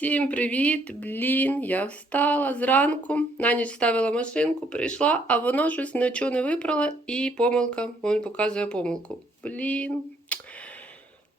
Всім привіт! Блін, я встала зранку, на ніч ставила машинку, прийшла, а воно щось нічого не випрало і помилка. Він показує помилку. Блін.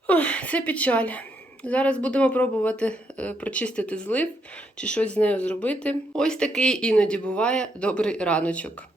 Ох, це печаль. Зараз будемо пробувати е, прочистити злив чи щось з нею зробити. Ось такий іноді буває добрий раночок.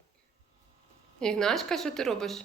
Ігнашка, що ти робиш?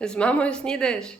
З мамою снідаєш?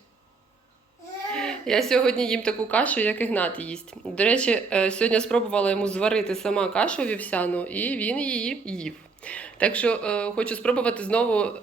Я сьогодні їм таку кашу, як Ігнат їсть. До речі, е, сьогодні спробувала йому зварити сама кашу вівсяну, і він її їв. Так що е, хочу спробувати знову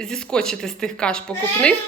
зіскочити з тих каш покупних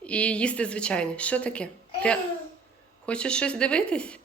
і їсти звичайне. Що таке? Ти хочеш щось дивитись?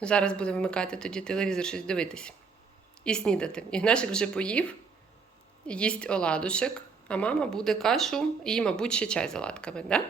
Ну, зараз будемо вмикати тоді телевізор, щось дивитись. І снідати. Ігнашик вже поїв, їсть оладушек, а мама буде кашу і, мабуть, ще чай з оладками? Да?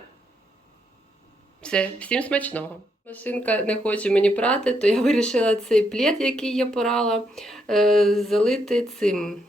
Все, всім смачного. Машинка не хоче мені прати, то я вирішила цей плед, який я порала, е, залити цим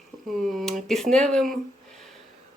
кисневим.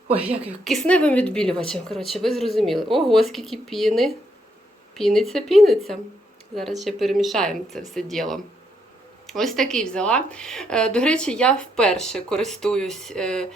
Ой, як? Кисневим відбілювачем. Коротше, ви зрозуміли. Ого, скільки піни. Піниться, піниться. Зараз ще перемішаємо це все діло. Ось такий взяла. Е, До речі, я вперше користуюсь е,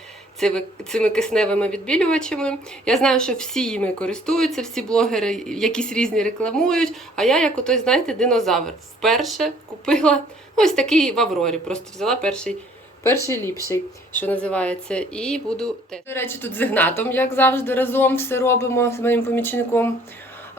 цими, кисневими відбілювачами. Я знаю, що всі їми користуються, всі блогери якісь різні рекламують. А я, як отой, знаєте, динозавр. Вперше купила ось такий в Аврорі. Просто взяла перший. Перший ліпший, що називається, і буду теж. До речі, тут з Ігнатом, як завжди, разом все робимо з моїм помічником.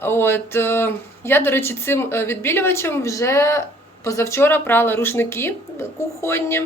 От е, я, до речі, цим відбілювачем вже позавчора прала рушники кухонні.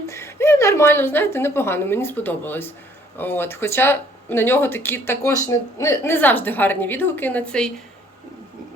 І нормально, знаєте, непогано, мені сподобалось. От, хоча на нього такі також не, не, не завжди гарні відгуки на цей,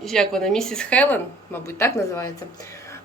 як вона, місіс Хелен, мабуть, так називається.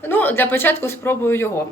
Ну, для початку спробую його.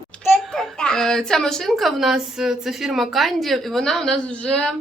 Е, Ця машинка в нас е, це фірма Канді, і вона у нас вже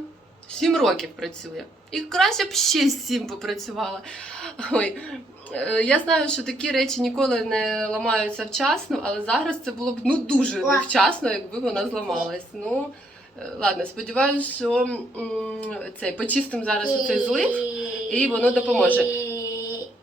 7 років працює. І краще б ще 7 попрацювала. Ой. Е, Я знаю, що такі речі ніколи не ламаються вчасно, але зараз це було б ну дуже невчасно, якби вона зламалась. Ну, е, ладно, сподіваюся, що м, цей почистимо зараз оцей злив, і воно допоможе.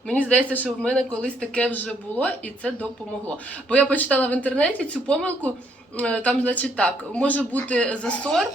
Мені здається, що в мене колись таке вже було, і це допомогло. Бо я почитала в інтернеті цю помилку. е, Там, значить, так, може бути засор,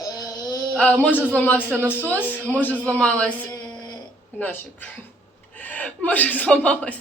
може зламався насос, може зламалась нашик. Може зламалась.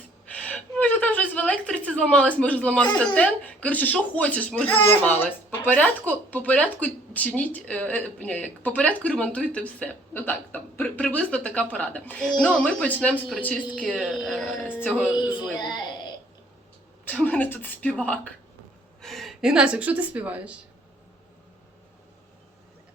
Може там щось в електриці зламалось, може зламався тен. Коротше, що хочеш, може зламалось. По порядку, по порядку чиніть, е, е, ні, по порядку ремонтуйте все. Ну так, там при, приблизно така порада. Ну, а ми почнемо з прочистки е, з цього зливу. У мене тут співак. Інашик, що ти співаєш?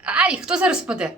Ай, хто зараз впаде?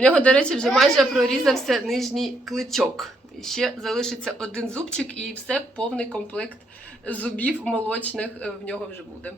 В нього, до речі, вже майже прорізався нижній кличок. Ще залишиться один зубчик, і все повний комплект зубів молочних е, в нього вже буде.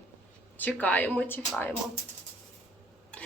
Чекаємо, чекаємо.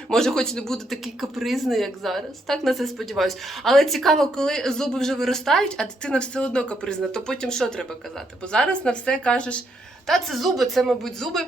Може, хоч не буде такий капризний, як зараз. Так на це сподіваюся. Але цікаво, коли зуби вже виростають, а дитина все одно капризна, то потім що треба казати? Бо зараз на все кажеш, та це зуби, це, мабуть, зуби.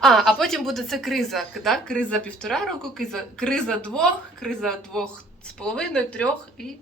А, а потім буде це криза. Да? Криза півтора року, криза, криза двох, криза двох з половиною, трьох і.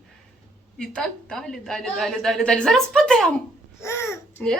І так далі, далі, далі, далі, далі. Зараз впадемо. Ні?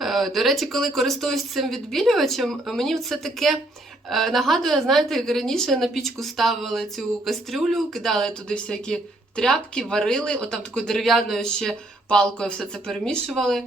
Е, До речі, коли користуюсь цим відбілювачем, мені це таке е, нагадує, знаєте, як раніше на пічку ставили цю кастрюлю, кидали туди всякі тряпки, варили, отам такою дерев'яною ще палкою все це перемішували.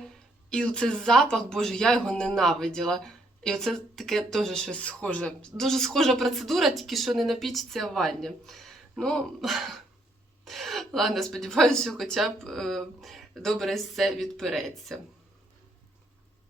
І оцей запах, боже, я його ненавиділа. І оце таке теж щось схоже. Дуже схожа процедура, тільки що не на пічці, а в ванні. Ну, ладно, сподіваюся, що хоча б е, добре все відпереться.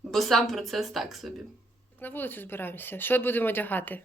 Бо сам процес так собі. На вулицю збираємося. Що будемо одягати?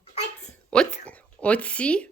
Оці? Оці?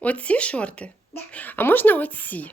Оці шорти? А можна оці?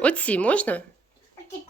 Оці можна? Оці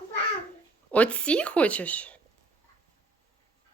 хочеш?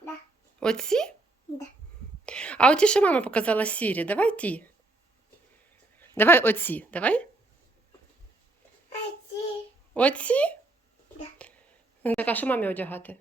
Да. Оці? Да. А оті, що мама показала сірі, давай ті. Давай оці, давай. Оці? Да. Ну, Так, а що мамі одягати?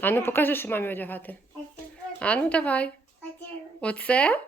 А ну покажи, що мамі одягати. А ну давай. Оце?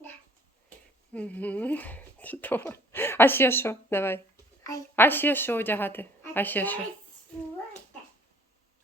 Да. Угу. Чудово. А ще що? Давай. А ще що одягати? А ще що?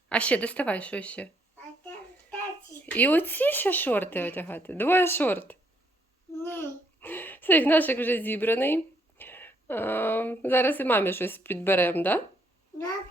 А ще доставай, що ще? І оці ще шорти одягати. Двоє шорт. Ні. Все, Ігнашик вже зібраний. А, зараз і мамі щось підберемо, да? Да.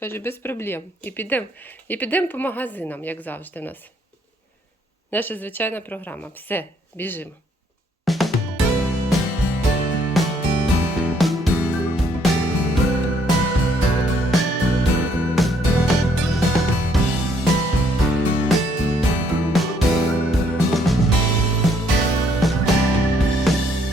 Каже, без проблем. І підемо і підем по магазинам, як завжди у нас. Наша звичайна програма. Все, біжимо.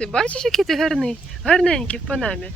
Ти бачиш, який ти гарний? Гарненький в панамі.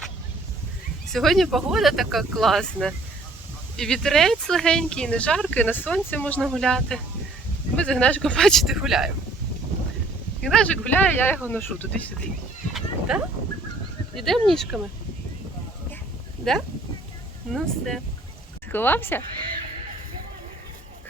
Сьогодні погода така класна. І вітерець легенький, і не жарко, і на сонці можна гуляти. Ми з Ігнашком, бачите, гуляємо. Ігнашик гуляє, я його ношу туди-сюди. Так? Йдемо ніжками? Да? Ну все. Сховався?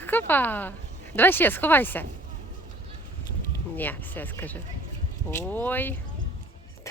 Хопа! Давай ще, сховайся. Ні, все скажи. Ой.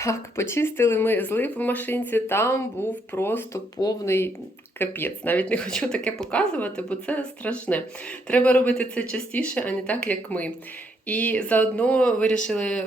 Так, почистили ми злив в машинці, там був просто повний капець. Навіть не хочу таке показувати, бо це страшне. Треба робити це частіше, а не так, як ми. І заодно вирішили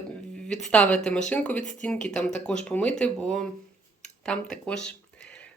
відставити машинку від стінки, там також помити, бо там також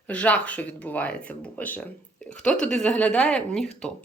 жах, що відбувається, Боже. Хто туди заглядає? Ніхто.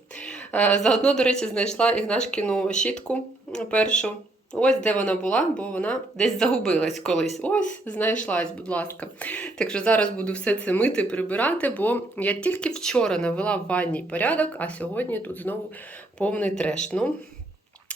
Е, Заодно, до речі, знайшла Ігнашкіну щітку першу. Ось де вона була, бо вона десь загубилась колись. Ось знайшлась, будь ласка. Так що зараз буду все це мити, прибирати, бо я тільки вчора навела в ванній порядок, а сьогодні тут знову повний треш. Ну,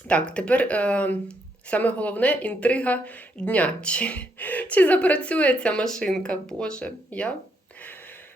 так, тепер е, саме головне інтрига дня. Чи, чи запрацює ця машинка? Боже, я.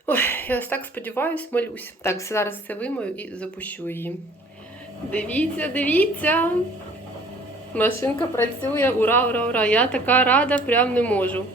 Ой, я так сподіваюсь, молюсь. Так, зараз це вимою і запущу її. Дивіться, дивіться. Машинка працює, ура, ура, ура. Я така рада, прям не можу.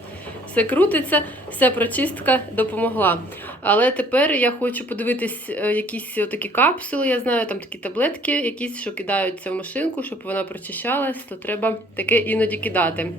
Все крутиться, все прочистка допомогла. Але тепер я хочу подивитись е, якісь такі капсули. Я знаю, там такі таблетки, якісь, що кидаються в машинку, щоб вона прочищалась, то треба таке іноді кидати.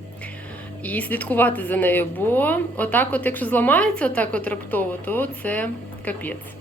І слідкувати за нею, бо отак, от, якщо зламається отак от раптово, то це капець.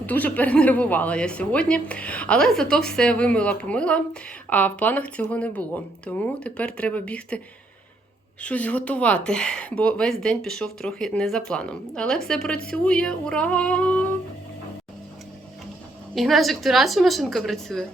Дуже перенервувала я сьогодні, але зато все вимила, помила, а в планах цього не було. Тому тепер треба бігти щось готувати, бо весь день пішов трохи не за планом. Але все працює, ура! Ігнашик, ти рад, що машинка працює?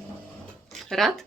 Рад?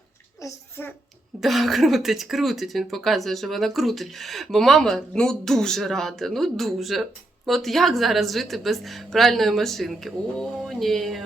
Да, крутить, крутить. Він показує, що вона крутить. Бо мама ну дуже рада, ну дуже. От як зараз жити без пральної машинки? О, ні.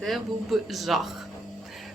Це був би жах.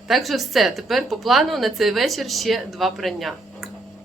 Так що все, тепер по плану на цей вечір ще два прання.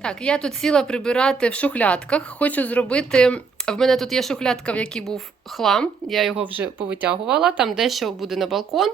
Так, я тут сіла прибирати в шухлядках. Хочу зробити. В мене тут є шухлядка, в якій був хлам. Я його вже повитягувала. Там дещо буде на балкон,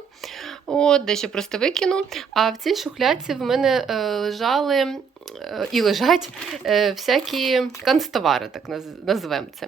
от, дещо просто викину. А в цій шухлядці в мене е, лежали і лежать е, всякі канцтовари, так наз- назвемо це.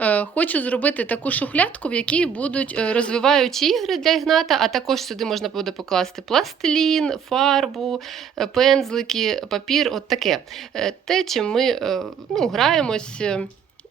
Е, Хочу зробити таку шухлядку, в якій будуть е, розвиваючі ігри для Ігната, а також сюди можна буде покласти пластилін, фарбу, е, пензлики, папір, от таке. Е, Те, чим ми е, ну, граємось.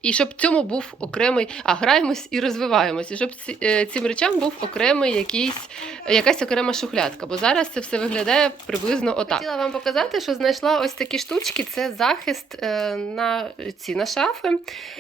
І щоб цьому був окремий, а граємось і розвиваємось, і щоб е, цим речам був окремий якийсь, якась окрема шухлядка. Бо зараз це все виглядає приблизно отак. Хотіла вам показати, що знайшла ось такі штучки. Це захист е, на ці на шафи.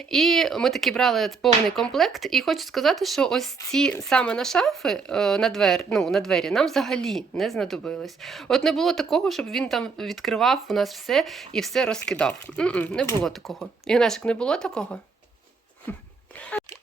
І ми таки брали повний комплект. І хочу сказати, що ось ці саме на шафи е, на двері, ну, на двері нам взагалі не знадобились. От не було такого, щоб він там відкривав у нас все і все розкидав. М-м, не було такого. Ігнашик, не було такого?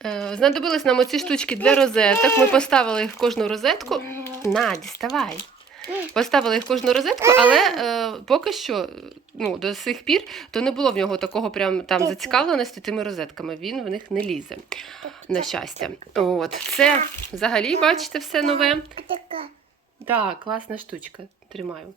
Е, Знадобились нам оці штучки для розеток. Ми поставили їх в кожну розетку. На, діставай. Поставили їх в кожну розетку, але е, поки що, ну, до сих пір, то не було в нього такого прям там зацікавленості тими розетками. Він в них не лізе, на щастя. От. Це взагалі, бачите, все нове. Так, класна штучка. Тримаю.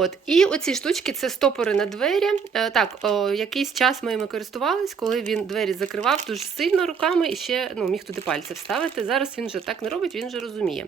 От. І оці штучки це стопори на двері. Е, так, о, якийсь час ми ними користувались, коли він двері закривав дуже сильно руками і ще ну, міг туди пальці вставити. Зараз він вже так не робить, він вже розуміє.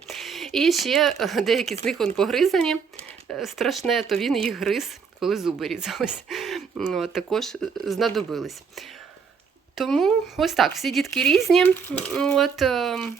І ще е, деякі з них вон, погризані, е, страшне, то він їх гриз, коли зуби різались. Ну, От, також знадобились. Тому ось так, всі дітки різні. От, е, хт-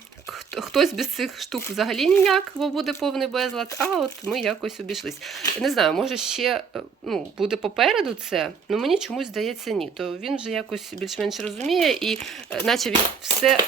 хтось без цих штук взагалі ніяк, бо буде повний безлад, а от ми якось обійшлись. Не знаю, може ще е, ну, буде попереду це, але мені чомусь здається ні. То він вже якось більш-менш розуміє, і е, наче він все,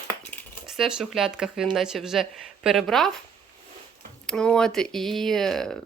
все в шухлядках він наче вже перебрав. От, і е,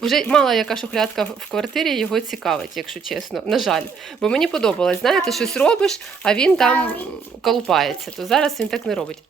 вже мало яка шухлядка в в квартирі його цікавить, якщо чесно. На жаль. Бо мені подобалось, знаєте, щось робиш, а він там колупається. То зараз він так не робить.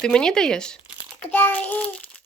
Ти мені даєш?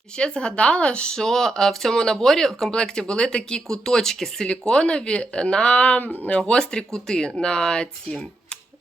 Ще згадала, що е, в цьому наборі в комплекті були такі куточки силіконові на е, гострі кути, на ці.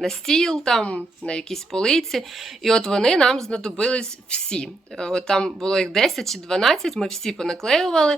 На стіл, там, на якісь полиці. І от вони нам знадобились всі. Е, От там було їх 10 чи 12, ми всі понаклеювали.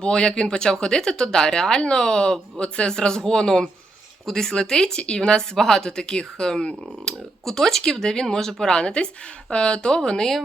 Бо як він почав ходити, то да, реально оце з розгону кудись летить, і в нас багато таких ем, куточків, де він може поранитись е, то вони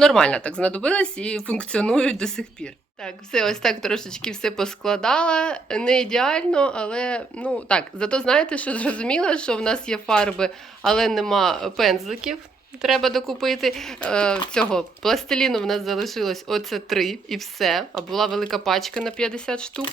нормально так знадобились і функціонують до сих пір. Так, все ось так трошечки все поскладала. Не ідеально, але ну так, зато знаєте, що зрозуміла, що в нас є фарби, але нема пензликів. Треба докупити. Е, цього пластиліну в нас залишилось оце три і все. А була велика пачка на 50 штук.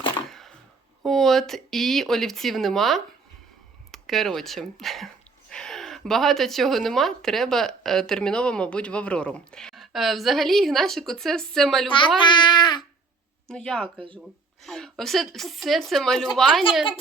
От, і олівців нема. Коротше, багато чого нема, треба е, терміново, мабуть, в Аврору. Е, взагалі, Ігнашику, це все малювання. Ну я кажу. Все, все це малювання.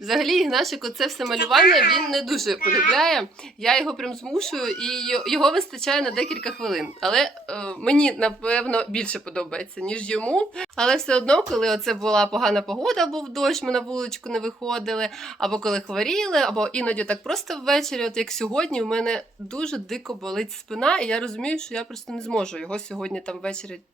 Взагалі, Ігнашику, це все малювання він не дуже полюбляє. Я його прям змушую, і його вистачає на декілька хвилин. Але е, мені напевно більше подобається, ніж йому. Але все одно, коли оце була погана погода, був дощ, ми на вуличку не виходили, або коли хворіли, або іноді так просто ввечері, от як сьогодні, в мене дуже дико болить спина, і я розумію, що я просто не зможу його сьогодні там ввечері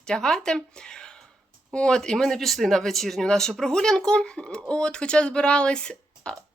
тягати. От, і ми не пішли на вечірню нашу прогулянку, от, хоча збирались.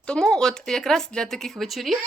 Тому от якраз для таких вечорів,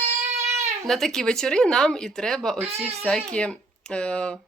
на такі вечори нам і треба оці всякі е,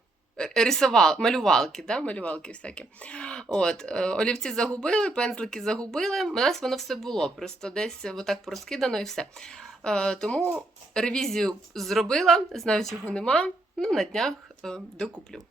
рисувал, малювалки, да? малювалки всякі. От, е, олівці загубили, пензлики загубили. У нас воно все було, просто десь отак порозкидано і все. Е, тому ревізію зробила, знаю, чого нема. Ну, на днях е, докуплю.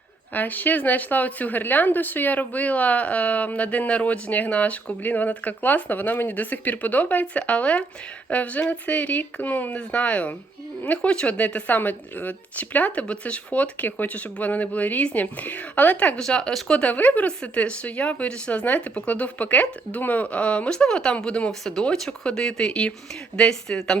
Ще знайшла оцю гірлянду, що я робила е, на день народження Ігнашку. Блін, вона така класна, вона мені до сих пір подобається, але е, вже на цей рік, ну не знаю, не хочу одне те саме е, чіпляти, бо це ж фотки, хочу, щоб вони не були різні. Але так, шкода вибросити, що я вирішила, знаєте, покладу в пакет. Думаю, е, можливо, там будемо в садочок ходити і десь там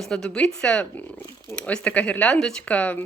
знадобиться ось така гірляндочка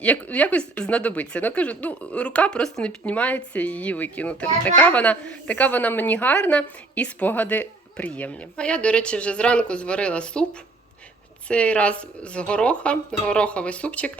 як, якось знадобиться. Ну кажу, ну рука просто не піднімається її викинути. Така вона, така вона мені гарна і спогади приємні. А я, до речі, вже зранку зварила суп. Цей раз з гороха, гороховий супчик.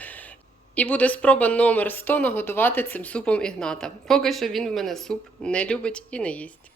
І буде спроба номер 100 нагодувати цим супом Ігната. Поки що він в мене суп не любить і не їсть.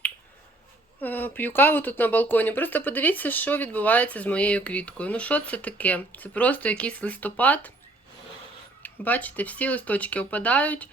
Е, П'ю каву тут на балконі. Просто подивіться, що відбувається з моєю квіткою. Ну, що це таке? Це просто якийсь листопад. Бачите, всі листочки опадають,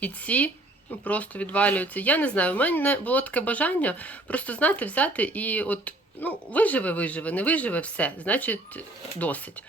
і ці ну, просто відвалюються. Я не знаю, у мене було таке бажання просто знаєте, взяти і от, ну, виживе, виживе, не виживе, все, значить, досить.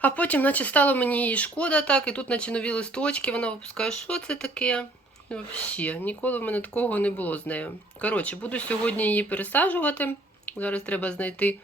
А потім, наче стало мені її шкода, так, і тут, наче нові листочки, вона випускає, що це таке? Ну, Взагалі, ніколи в мене такого не було з нею. Коротше, буду сьогодні її пересаджувати. Зараз треба знайти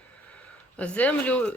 землю,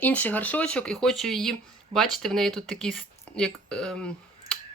інший горшочок, і хочу її бачите, в неї тут такий як, ем,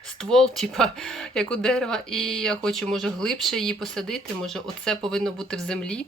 ствол, типа, як у дерева. І я хочу, може, глибше її посадити. Може, оце повинно бути в землі.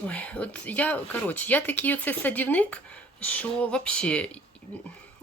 Ой, от я, коротше, я такий оце садівник, що взагалі,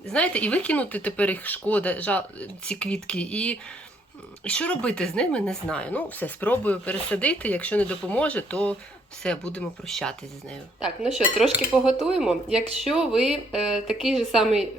знаєте, і викинути тепер їх шкода, жал, ці квітки, і. І що робити з ними, не знаю. Ну, все, спробую пересадити. Якщо не допоможе, то все, будемо прощатись з нею. Так, ну що, трошки поготуємо. Якщо ви е, такий же самий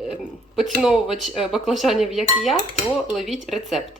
е, поціновувач е, баклажанів, як і я, то ловіть рецепт.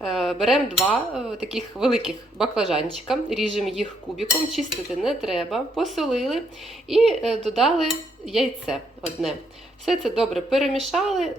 Е, беремо два е, таких великих баклажанчика, ріжемо їх кубиком, чистити не треба, посолили і е, додали яйце одне. Все це добре перемішали.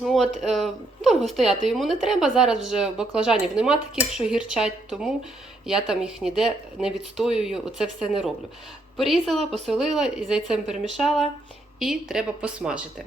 От, е, довго стояти йому не треба. Зараз вже баклажанів нема таких, що гірчать, тому я там їх ніде не відстоюю, оце все не роблю. Порізала, посолила і з яйцем перемішала, і треба посмажити.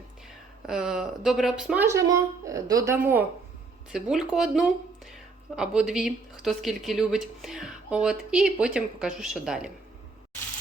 Е, Добре обсмажимо, е, додамо цибульку одну або дві, хто скільки любить. От, і потім покажу, що далі.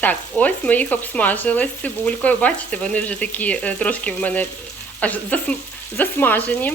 Так, ось ми їх обсмажили з цибулькою. Бачите, вони вже такі е, трошки в мене аж засм- засмажені.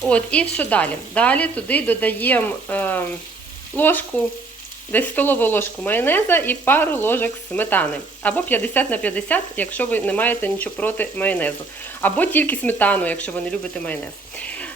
От, і що далі? Далі туди додаємо е, ложку, десь столову ложку майонеза і пару ложок сметани. Або 50 на 50, якщо ви не маєте нічого проти майонезу. Або тільки сметану, якщо ви не любите майонез.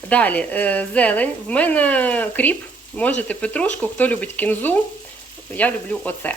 Далі, е, зелень. В мене кріп, можете петрушку, хто любить кінзу, я люблю оце.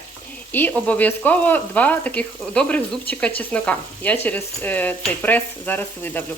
І обов'язково два таких добрих зубчика чеснока. Я через е, цей прес зараз видавлю.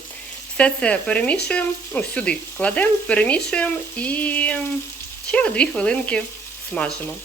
Все це перемішуємо, ну, сюди кладемо, перемішуємо і ще дві хвилинки смажимо.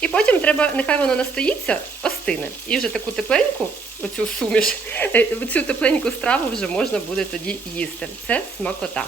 І потім треба, нехай воно настоїться, остине. І вже таку тепленьку, оцю суміш, е, цю тепленьку страву вже можна буде тоді їсти. Це смакота.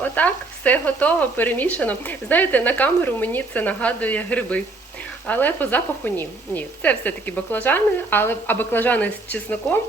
Отак, все готово, перемішано. Знаєте, на камеру мені це нагадує гриби. Але по запаху ні. Ні, це все-таки баклажани, але а баклажани з чесноком,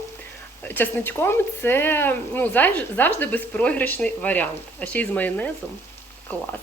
чесничком це ну, завжди безпрограшний варіант. А ще й з майонезом. Клас.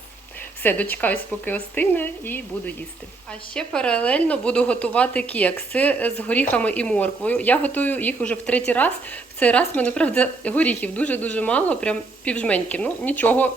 Все, дочекаюсь, поки остине, і буду їсти. А ще паралельно буду готувати кекси з горіхами і морквою. Я готую їх уже в третій раз. В цей раз мене, правда, горіхів дуже-дуже мало, прям півжменьки. Ну, нічого,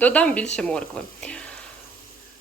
додам більше моркви.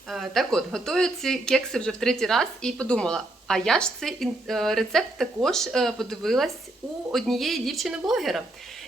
Е, Так от, готую ці кекси вже в третій раз і подумала, а я ж цей е, рецепт також е, подивилась у однієї дівчини-блогера.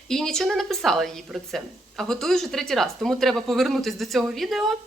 І нічого не написала їй про це. А готую вже третій раз, тому треба повернутися до цього відео.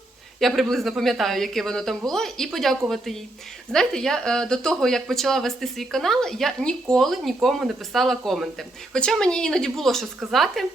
Я приблизно пам'ятаю, яке воно там було, і подякувати їй. Знаєте, я до того, як почала вести свій канал, я ніколи нікому не писала коменти. Хоча мені іноді було що сказати.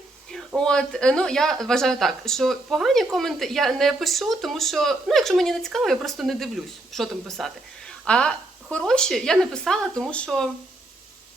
От, е, ну я вважаю так, що погані коменти я не пишу, тому що ну, якщо мені не цікаво, я просто не дивлюсь, що там писати. А хороші я не писала, тому що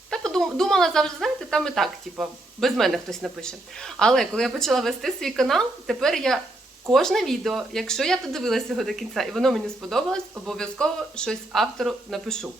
та подум- думала завжди, знаєте, там і так, типу, без мене хтось напише. Але коли я почала вести свій канал, тепер я кожне відео, якщо я додивилася його до кінця і воно мені сподобалось, обов'язково щось автору напишу.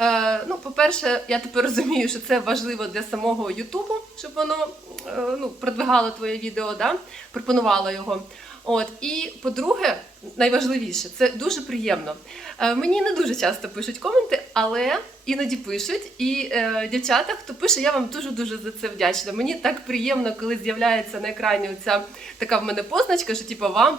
Е, ну, по-перше, я тепер розумію, що це важливо для самого Ютубу, щоб воно е, ну, продвигало твоє відео, да? пропонувало його. От і по-друге, найважливіше, це дуже приємно. Е, мені не дуже часто пишуть коменти, але іноді пишуть. І е, дівчата, хто пише, я вам дуже дуже за це вдячна. Мені так приємно, коли з'являється на екрані ця така в мене позначка, що типу, вам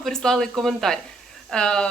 прислали коментар. Е,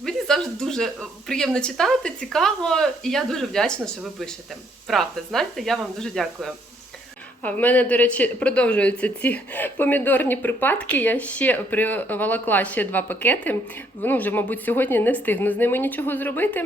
Мені завжди дуже е, приємно читати, цікаво, і я дуже вдячна, що ви пишете. Правда, знаєте, я вам дуже дякую. А в мене, до речі, продовжуються ці помідорні припадки. Я ще приволокла ще два пакети. Ну, вже, мабуть, сьогодні не встигну з ними нічого зробити.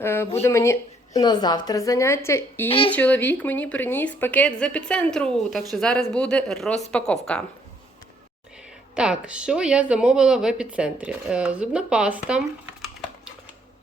Е, Буде мені на завтра заняття. І чоловік мені приніс пакет з епіцентру. Так що зараз буде розпаковка. Так, що я замовила в епіцентрі? Е, Зубна паста.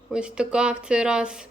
Ось така в цей раз.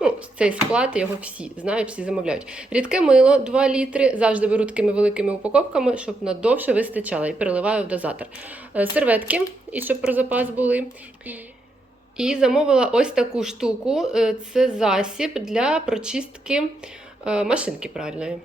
Ну, цей склад, його всі знають, всі замовляють. Рідке мило 2 літри. Завжди беру такими великими упаковками, щоб надовше вистачало. І переливаю в дозатор. Е, Серветки, і щоб про запас були. І... Замовила ось таку штуку. Е, Це засіб для прочистки е, машинки пральної.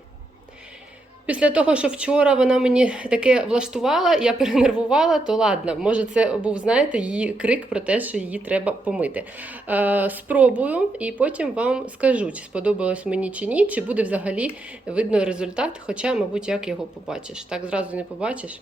Після того, що вчора вона мені таке влаштувала, я перенервувала, то ладно, може, це був, знаєте, її крик про те, що її треба помити. Е, спробую і потім вам скажу, чи сподобалось мені чи ні, чи буде взагалі видно результат, хоча, мабуть, як його побачиш. Так зразу не побачиш.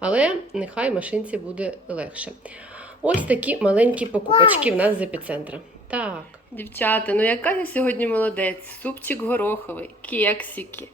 Але нехай машинці буде легше. Ось такі маленькі покупочки в нас з епіцентра. Так, дівчата, ну яка я сьогодні молодець? Супчик гороховий, кексики.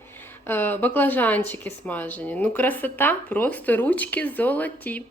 Е, баклажанчики смажені. Ну, красота, просто ручки золоті.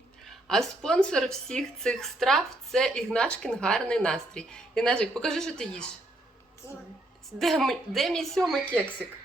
А спонсор всіх цих страв це Ігнашкін гарний настрій. Ігнашик, покажи, що ти їш. Де, де мій сьомий кексик?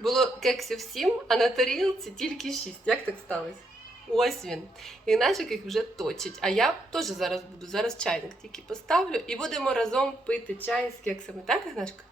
Було кексів сім, а на тарілці тільки шість. Як так сталося? Ось він. Ігнашик їх вже точить. А я теж зараз буду. Зараз чайник тільки поставлю і будемо разом пити чай з кексами. Так, Ігнашка?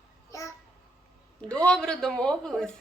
Добре, домовились.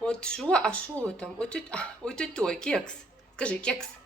От що? А що там? Ось той, кекс. Скажи, кекс.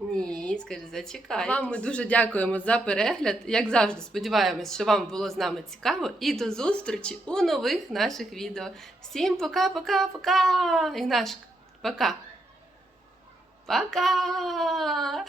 Ні, скажи, зачекай. Вам ми дуже дякуємо за перегляд. Як завжди, сподіваємось, що вам було з нами цікаво. І до зустрічі у нових наших відео. Всім пока-пока-пока! Ігнашка, пока! Пока!